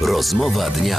Rozmowa dnia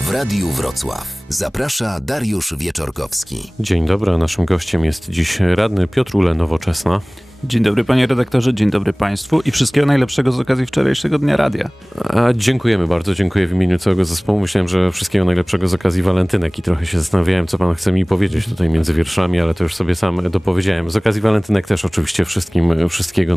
w Radiu Wrocław. Zaprasza Dariusz Wieczorkowski. Dzień dobry, naszym gościem jest dziś radny Piotr Ule Nowoczesna. Dzień dobry panie redaktorze, dzień dobry państwu i wszystkiego najlepszego z okazji wczorajszego dnia radia. A dziękujemy bardzo, dziękuję w imieniu całego zespołu. Myślałem, że wszystkiego najlepszego z okazji walentynek i trochę się zastanawiałem, co pan chce mi powiedzieć tutaj między wierszami, ale to już sobie sam dopowiedziałem. Z okazji walentynek też oczywiście wszystkim wszystkiego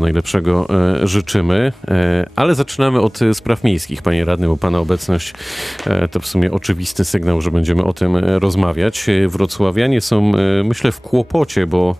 najlepszego e, życzymy, e, ale zaczynamy od spraw miejskich, panie radny, bo pana obecność e, to w sumie oczywisty sygnał, że będziemy o tym e, rozmawiać. E, Wrocławianie są, e, myślę, w kłopocie, bo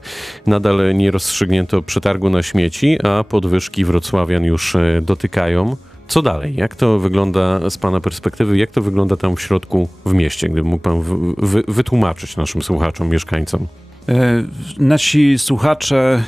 nadal nie rozstrzygnięto przetargu na śmieci, a podwyżki wrocławian już e, dotykają. Co dalej? Jak to wygląda z Pana perspektywy? Jak to wygląda tam w środku, w mieście? Gdyby mógł Pan wy, wy, wytłumaczyć naszym słuchaczom, mieszkańcom. E, Nasi słuchacze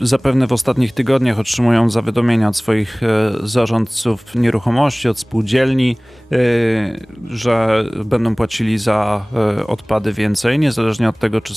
e, zapewne w ostatnich tygodniach otrzymują zawiadomienia od swoich e, zarządców nieruchomości, od spółdzielni, że będą płacili za odpady więcej, niezależnie od tego, czy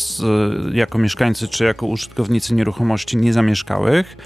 jako mieszkańcy, czy jako użytkownicy nieruchomości niezamieszkałych.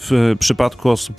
W przypadku osób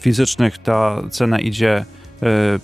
fizycznych ta cena idzie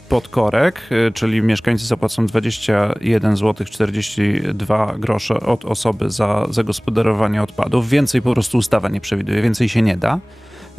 pod korek, e, czyli mieszkańcy zapłacą 21 zł 42 grosze od osoby za zagospodarowanie odpadów. Więcej po prostu ustawa nie przewiduje, więcej się nie da.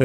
E,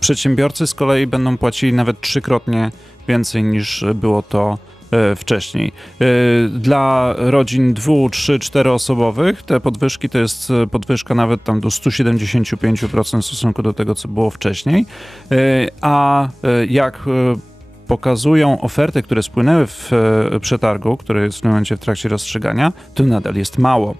Przedsiębiorcy z kolei będą płacili nawet trzykrotnie więcej niż było to e, wcześniej. E, Dla rodzin dwu, trzy, czteroosobowych te podwyżki to jest e, podwyżka nawet tam do 175% w stosunku do tego, co było wcześniej. E, A e, jak e, pokazują oferty, które spłynęły w e, przetargu, który jest w tym momencie w trakcie rozstrzygania, to nadal jest mało.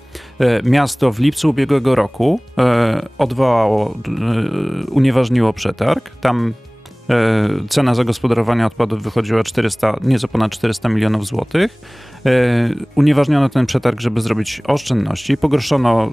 E, Miasto w lipcu ubiegłego roku e, odwołało, e, unieważniło przetarg. Tam e, cena zagospodarowania odpadów wychodziła 400, nieco ponad 400 milionów złotych. E, Unieważniono ten przetarg, żeby zrobić oszczędności, pogorszono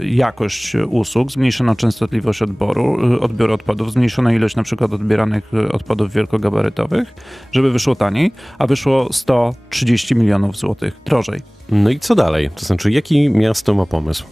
e, jakość usług, zmniejszono częstotliwość odboru, e, odbioru odpadów, zmniejszono ilość na przykład odbieranych e, odpadów wielkogabarytowych, żeby wyszło taniej, a wyszło 130 milionów złotych drożej. No i co dalej? To znaczy, jaki miasto ma pomysł?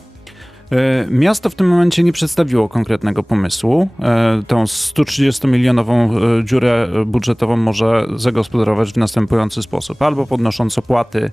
E, Miasto w tym momencie nie przedstawiło konkretnego pomysłu. E, Tą 130-milionową e, dziurę budżetową może zagospodarować w następujący sposób. Albo podnosząc opłaty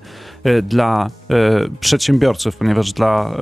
dla przedsiębiorców, ponieważ dla,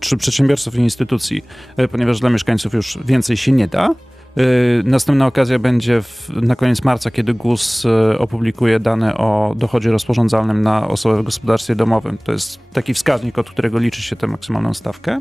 czy przedsiębiorców i instytucji, ponieważ dla mieszkańców już więcej się nie da. E, Następna okazja będzie w, na koniec marca, kiedy GUS e, opublikuje dane o dochodzie rozporządzalnym na osobę w gospodarstwie domowym. To jest taki wskaźnik, od którego liczy się tę maksymalną stawkę.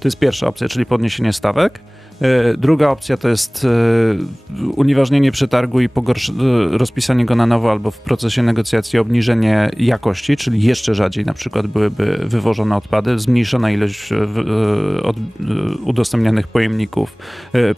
To jest pierwsza opcja, czyli podniesienie stawek. E, Druga opcja to jest e, unieważnienie przetargu i e, rozpisanie go na nowo albo w procesie negocjacji obniżenie jakości, czyli jeszcze rzadziej na przykład byłyby wywożone odpady, zmniejszona ilość udostępnianych pojemników,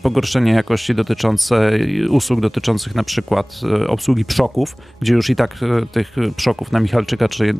pogorszenie jakości dotyczące usług dotyczących na przykład obsługi przoków, gdzie już i tak tych przoków na Michalczyka czy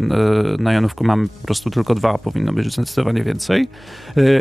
na Janówku mamy po prostu tylko dwa, a powinno być zdecydowanie więcej.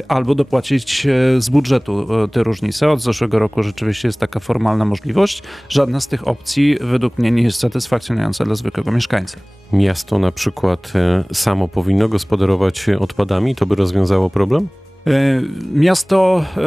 Albo dopłacić z budżetu te różnice. Od zeszłego roku rzeczywiście jest taka formalna możliwość. Żadna z tych opcji według mnie nie jest satysfakcjonująca dla zwykłego mieszkańca. Miasto na przykład e, samo powinno gospodarować odpadami, to by rozwiązało problem? E, Miasto e,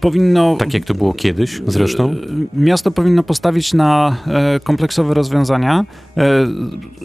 powinno. Tak jak to było kiedyś zresztą? E, Miasto powinno postawić na kompleksowe rozwiązania,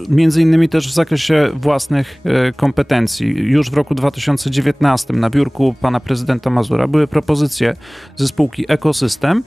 między innymi też w zakresie własnych kompetencji. Już w roku 2019 na biurku pana prezydenta Mazura były propozycje ze spółki Ekosystem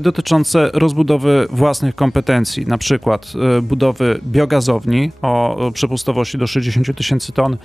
dotyczące rozbudowy własnych kompetencji, na przykład budowy biogazowni o przepustowości do 60 tysięcy ton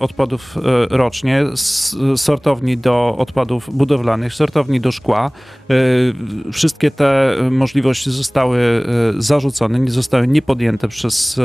odpadów rocznie, s- sortowni do odpadów budowlanych, sortowni do szkła. E, Wszystkie te możliwości zostały e, zarzucone, zostały nie podjęte przez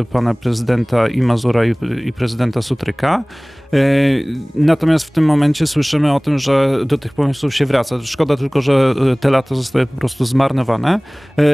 e, pana prezydenta i Mazura i, i prezydenta Sutryka. Natomiast w tym momencie słyszymy o tym, że do tych pomysłów się wraca. Szkoda tylko, że te lata zostały po prostu zmarnowane,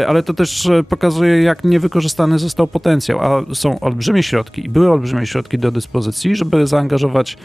ale to też pokazuje, jak niewykorzystany został potencjał, a są olbrzymie środki i były olbrzymie środki do dyspozycji, żeby zaangażować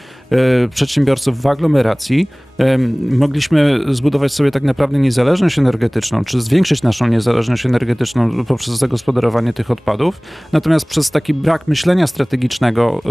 przedsiębiorców w aglomeracji, mogliśmy zbudować sobie tak naprawdę niezależność energetyczną, czy zwiększyć naszą niezależność energetyczną poprzez zagospodarowanie tych odpadów. Natomiast przez taki brak myślenia strategicznego e,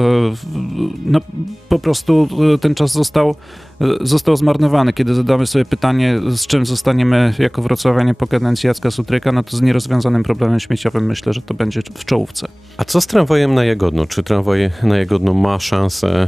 no, po prostu e, ten czas został, e, został zmarnowany. Kiedy zadamy sobie pytanie, z czym zostaniemy jako wrocławianie po kadencji Jacka Sutryka, no to z nierozwiązanym problemem śmieciowym myślę, że to będzie w czołówce. A co z tramwajem na Jagodno? Czy tramwaj na Jagodno ma szansę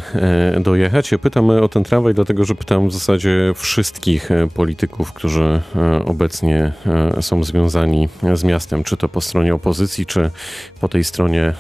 dojechać? Ja pytam o ten tramwaj, dlatego że pytam w zasadzie zasadzie wszystkich e, polityków, którzy e, obecnie e, są związani z miastem, czy to po stronie opozycji, czy po tej stronie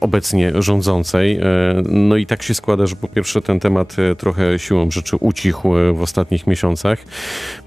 obecnie rządzącej. No i tak się składa, że po pierwsze ten temat trochę siłą rzeczy ucichł w ostatnich miesiącach,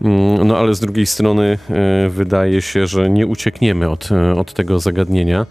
mm, no ale z drugiej strony wydaje się, że nie uciekniemy od, od tego zagadnienia.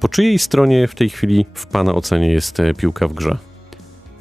Po czyjej stronie w tej chwili w Pana ocenie jest piłka w grze?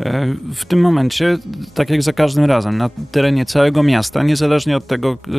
E, w tym momencie, tak jak za każdym razem, na terenie całego miasta, niezależnie od tego, e,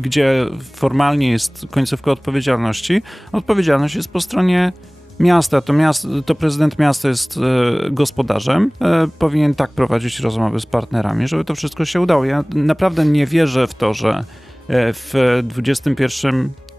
gdzie formalnie jest końcówka odpowiedzialności, odpowiedzialność jest po stronie miasta. To, miasto, to prezydent miasta jest e, gospodarzem. Powinien tak prowadzić rozmowy z partnerami, żeby to wszystko się udało. Ja naprawdę nie wierzę w to, że w XXI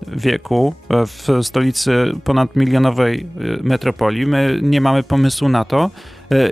wieku w stolicy ponadmilionowej metropolii my nie mamy pomysłu na to,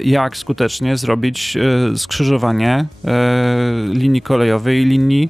jak skutecznie zrobić e, skrzyżowanie e, linii kolejowej i linii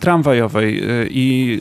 tramwajowej i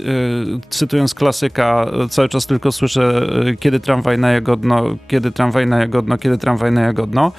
cytując klasyka, cały czas tylko słyszę kiedy tramwaj na Jagodno, kiedy tramwaj na Jagodno, kiedy tramwaj na Jagodno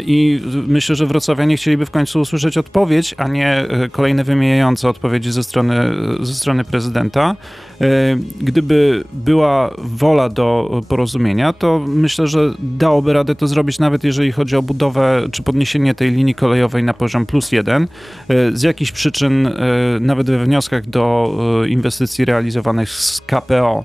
i myślę, że wrocławianie chcieliby w końcu usłyszeć odpowiedź, a nie kolejne wymieniające odpowiedzi ze strony, ze strony prezydenta. E, gdyby była wola do porozumienia, to myślę, że dałoby radę to zrobić, nawet jeżeli chodzi o budowę czy podniesienie tej linii kolejowej na poziom plus jeden. E, z jakichś przyczyn, e, nawet we wnioskach do inwestycji realizowanych z KPO,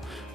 E,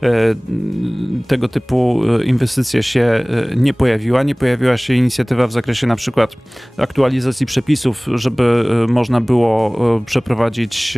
tego typu e, inwestycja się e, nie pojawiła. Nie pojawiła się inicjatywa w zakresie na przykład aktualizacji przepisów, żeby można było przeprowadzić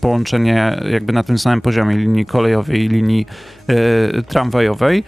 połączenie jakby na tym samym poziomie linii kolejowej i linii tramwajowej.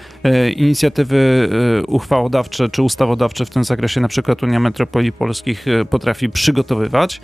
Inicjatywy uchwałodawcze czy ustawodawcze w tym zakresie na przykład Unia Metropolii Polskich potrafi przygotowywać.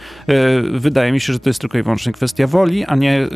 Wydaje mi się, że to jest tylko i wyłącznie kwestia woli, a nie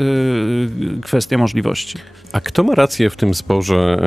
kwestia możliwości. A kto ma rację w tym sporze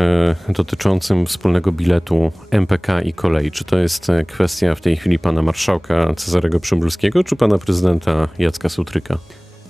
e, dotyczącym wspólnego biletu MPK i kolei. Czy to jest e, kwestia w tej chwili pana marszałka Cezarego Przybylskiego, czy pana prezydenta Jacka Sutryka?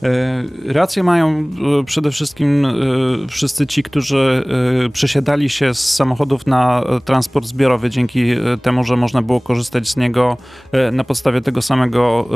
E, rację mają przede wszystkim wszyscy ci, którzy przesiadali się z samochodów na transport zbiorowy dzięki temu, że można było korzystać z niego na podstawie tego samego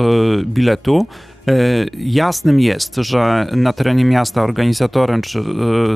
biletu. E, jasnym jest, że na terenie miasta organizatorem czy e,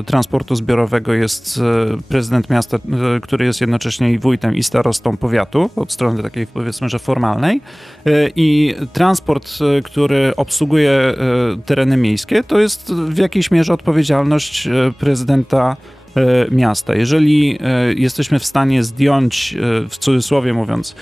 transportu zbiorowego jest e, prezydent miasta, który jest jednocześnie i wójtem i starostą powiatu, od strony takiej powiedzmy, że formalnej. I transport, który obsługuje tereny miejskie, to jest w jakiejś mierze odpowiedzialność prezydenta miasta. Jeżeli e, jesteśmy w stanie zdjąć, e, w cudzysłowie mówiąc,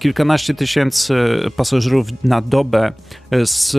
kilkanaście tysięcy pasażerów na dobę z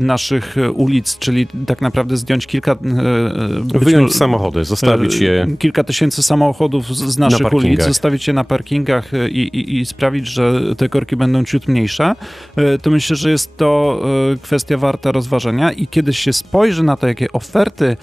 naszych ulic, czyli tak naprawdę zdjąć kilka... Wyjąć być, samochody, zostawić je... Kilka tysięcy samochodów z naszych na ulic, zostawić je na parkingach i, i, i sprawić, że te korki będą ciut mniejsze, to myślę, że jest to kwestia warta rozważenia i kiedy się spojrzy na to, jakie oferty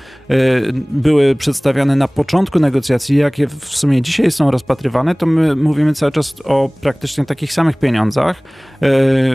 były przedstawiane na początku początku negocjacji, jakie w sumie dzisiaj są rozpatrywane, to my mówimy cały czas o praktycznie takich samych pieniądzach. E,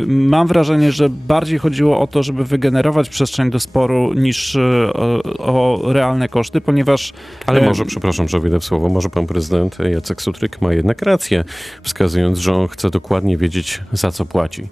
mam wrażenie, że bardziej chodziło o to, żeby wygenerować przestrzeń do sporu niż e, o, o realne koszty, ponieważ... Ale e, może, przepraszam, że wyjdę w słowo, może pan prezydent Jacek Sutryk ma jednak rację, wskazując, że on chce dokładnie wiedzieć, za co płaci.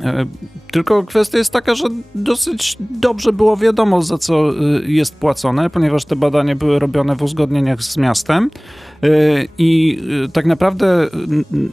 E, tylko kwestia jest taka, że dosyć dobrze było wiadomo, za co e, jest płacone, ponieważ te badania były robione w uzgodnieniach z miastem. E, I tak naprawdę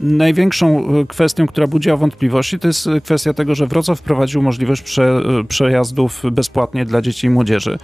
największą kwestią, która budziła wątpliwości, to jest kwestia tego, że Wrocław wprowadził możliwość prze, przejazdów bezpłatnie dla dzieci i młodzieży.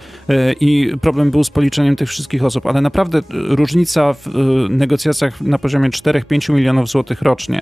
I problem był z policzeniem tych wszystkich osób, ale naprawdę różnica w negocjacjach na poziomie 4-5 milionów złotych rocznie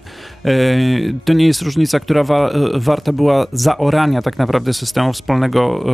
to nie jest różnica, która wa warta była zaorania tak naprawdę systemu wspólnego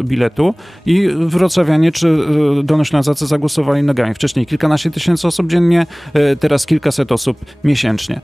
e, biletu i wrocławianie czy e, dolnoślązacy zagłosowali nogami. Wcześniej kilkanaście tysięcy osób dziennie, e, teraz kilkaset osób miesięcznie.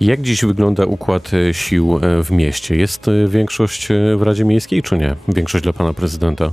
Jak dziś wygląda układ e, sił e, w mieście? Jest e, większość w Radzie Miejskiej, czy nie? Większość dla pana prezydenta?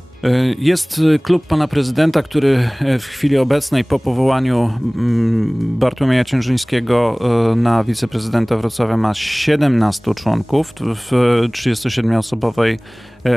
Jest klub pana prezydenta, który w chwili obecnej po powołaniu mm, Bartłomieja Ciężyńskiego na wiceprezydenta Wrocławia ma 17 członków w 37-osobowej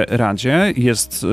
radzie. Jest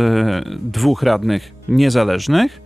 dwóch radnych niezależnych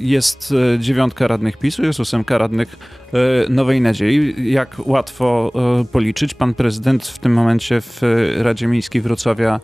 jest e, dziewiątka radnych PiSu, jest ósemka radnych e, Nowej Nadziei. Jak łatwo policzyć, pan prezydent w tym momencie w Radzie Miejskiej Wrocławia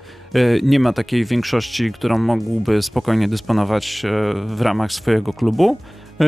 nie ma takiej większości, którą mógłby spokojnie dysponować w ramach swojego klubu. E,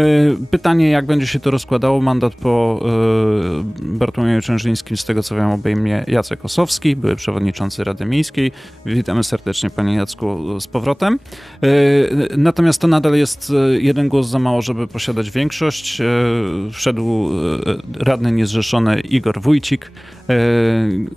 pytanie, jak będzie się to rozkładało. Mandat po e, Bartłomieju Czężyńskim, z tego co wiem, obejmie Jacek Osowski, były przewodniczący Rady Miejskiej. Witamy serdecznie, panie Jacku, z powrotem. E, natomiast to nadal jest jeden głos za mało, żeby posiadać większość. Wszedł radny niezrzeszony Igor Wójcik.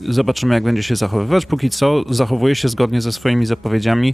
Zobaczymy, jak będzie się zachowywać. Póki co zachowuje się zgodnie ze swoimi zapowiedziami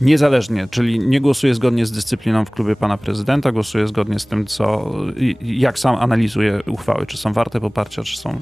niezależnie, czyli nie głosuje zgodnie z dyscypliną w klubie pana prezydenta, głosuje zgodnie z tym, co, jak sam analizuje uchwały, czy są warte poparcia, czy są e,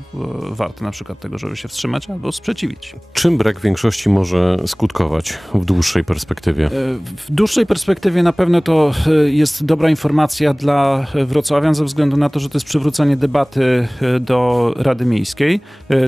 warte na przykład tego, żeby się wstrzymać albo sprzeciwić. Czym brak większości może skutkować w dłuższej perspektywie? E, w dłuższej perspektywie na pewno to e, jest dobra informacja dla wrocławian ze względu na to, że to jest przywrócenie debaty do Rady Miejskiej.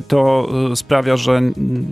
To sprawia, że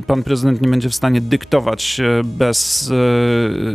pan prezydent nie będzie w stanie dyktować bez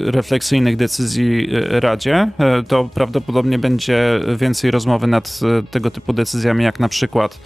refleksyjnych decyzji e, Radzie, e, to prawdopodobnie będzie więcej rozmowy nad e, tego typu decyzjami, jak na przykład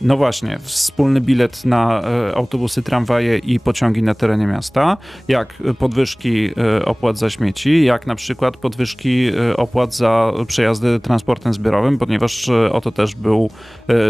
no właśnie, wspólny bilet na e, autobusy, tramwaje i pociągi na terenie miasta, jak podwyżki e, opłat za śmieci, jak na przykład podwyżki e, opłat za przejazdy transportem zbiorowym, ponieważ o to też był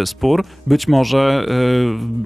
spór. Być może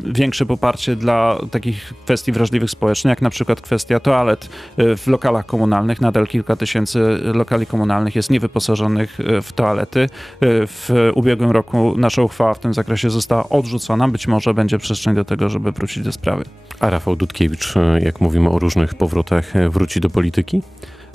większe poparcie dla takich kwestii wrażliwych społecznie, jak na przykład kwestia toalet w lokalach komunalnych. Nadal kilka tysięcy lokali komunalnych jest niewyposażonych w toalety. W ubiegłym roku nasza uchwała w tym zakresie została odrzucona, być może będzie przestrzeń do tego, żeby wrócić do sprawy. A Rafał Dudkiewicz, jak mówimy o różnych powrotach, wróci do polityki?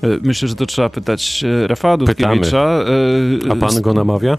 E, myślę, że to trzeba pytać e, Rafała Dudkiewicza. Pytamy. E, A pan go namawia?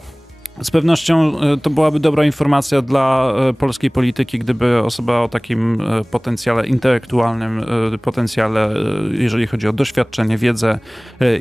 Z pewnością e, to byłaby dobra informacja dla e, polskiej polityki, gdyby osoba o takim e, potencjale intelektualnym, potencjale, jeżeli chodzi o doświadczenie, wiedzę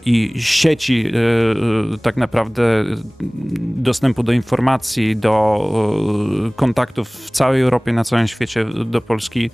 i sieci tak naprawdę dostępu do informacji, do kontaktów w całej Europie, na całym świecie do Polski,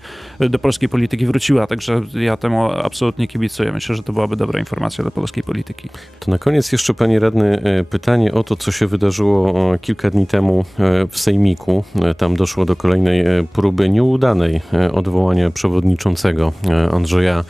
do polskiej polityki wróciła. Także ja temu absolutnie kibicuję. Myślę, że to byłaby dobra informacja dla polskiej polityki. To na koniec jeszcze, panie radny, pytanie o to, co się wydarzyło kilka dni temu e, w Sejmiku. E, tam doszło do kolejnej e, próby nieudanej odwołania przewodniczącego Andrzeja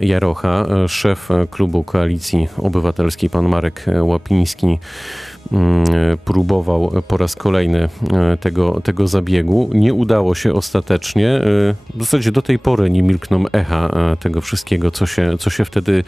Jarocha. Szef klubu Koalicji Obywatelskiej, pan Marek Łapiński, Mm, próbował po raz kolejny tego, tego zabiegu. Nie udało się ostatecznie. W zasadzie do tej pory nie milkną echa tego wszystkiego, co się, co się wtedy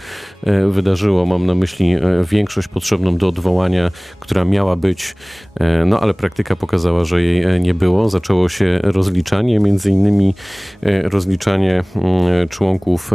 wydarzyło. Mam na myśli większość potrzebną do odwołania, która miała być, no ale praktyka pokazała, że jej nie było. Zaczęło się rozliczanie, między innymi rozliczanie mm, członków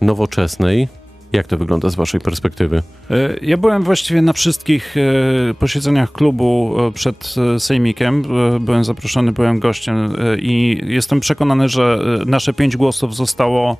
nowoczesnej, jak to wygląda z Waszej perspektywy? E, ja byłem właściwie na wszystkich e, posiedzeniach klubu e, przed Sejmikiem. Byłem zaproszony, byłem gościem i jestem przekonany, że nasze pięć głosów zostało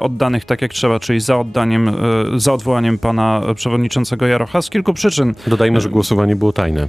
oddanych tak jak trzeba, czyli za oddaniem, za odwołaniem pana przewodniczącego Jarocha z kilku przyczyn. Dodajmy, że głosowanie było tajne.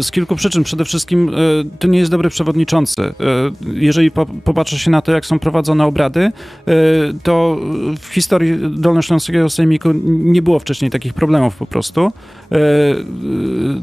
Z kilku przyczyn. Przede wszystkim to nie jest dobry przewodniczący. Jeżeli popatrzy się na to, jak są prowadzone obrady, to w historii Dolnośląskiej Śląskiego Sejmiku nie było wcześniej takich problemów po prostu. E,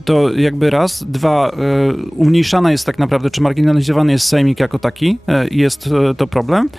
to jakby raz. Dwa, e, umniejszana jest tak naprawdę, czy marginalizowany jest Sejmik jako taki. E, jest to problem.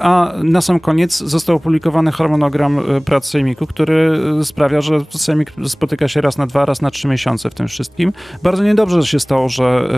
A na sam koniec został opublikowany harmonogram prac Sejmiku, który sprawia, że Sejmik spotyka się raz na dwa, raz na trzy miesiące w tym wszystkim. Bardzo niedobrze się stało, że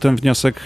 ten wniosek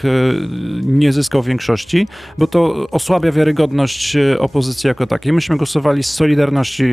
nie zyskał większości, bo to osłabia wiarygodność opozycji jako takiej. Myśmy głosowali z Solidarnością Solidarności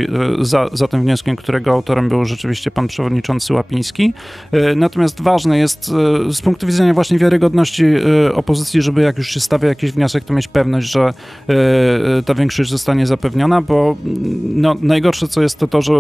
e, za, za tym wnioskiem, którego autorem był rzeczywiście pan przewodniczący Łapiński. E, Natomiast ważne jest e, z punktu widzenia właśnie wiarygodności opozycji, żeby jak już się stawia jakiś wniosek, to mieć pewność, że ta większość zostanie zapewniona, bo mm, no, najgorsze co jest to to, że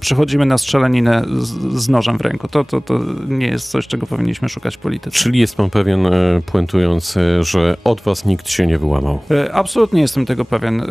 przychodzimy na strzelaninę z, z nożem w ręku. To, to, to nie jest coś, czego powinniśmy szukać w polityce. Czyli jest pan pewien, puentując, że od was nikt się nie wyłamał. Absolutnie jestem tego pewien.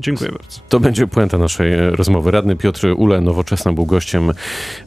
Dziękuję bardzo. To będzie puenta naszej e, rozmowy. Radny Piotr Ule, nowoczesna, był gościem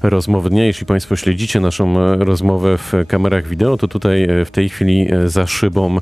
rozmowy dnia. Jeśli Państwo śledzicie naszą e, rozmowę w kamerach wideo, to tutaj e, w tej chwili za szybą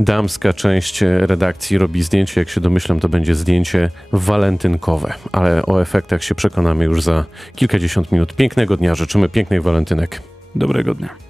damska część redakcji robi zdjęcie. Jak się domyślam, to będzie zdjęcie walentynkowe. Ale o efektach się przekonamy już za kilkadziesiąt minut. Pięknego dnia. Życzymy pięknych walentynek. Dobrego dnia.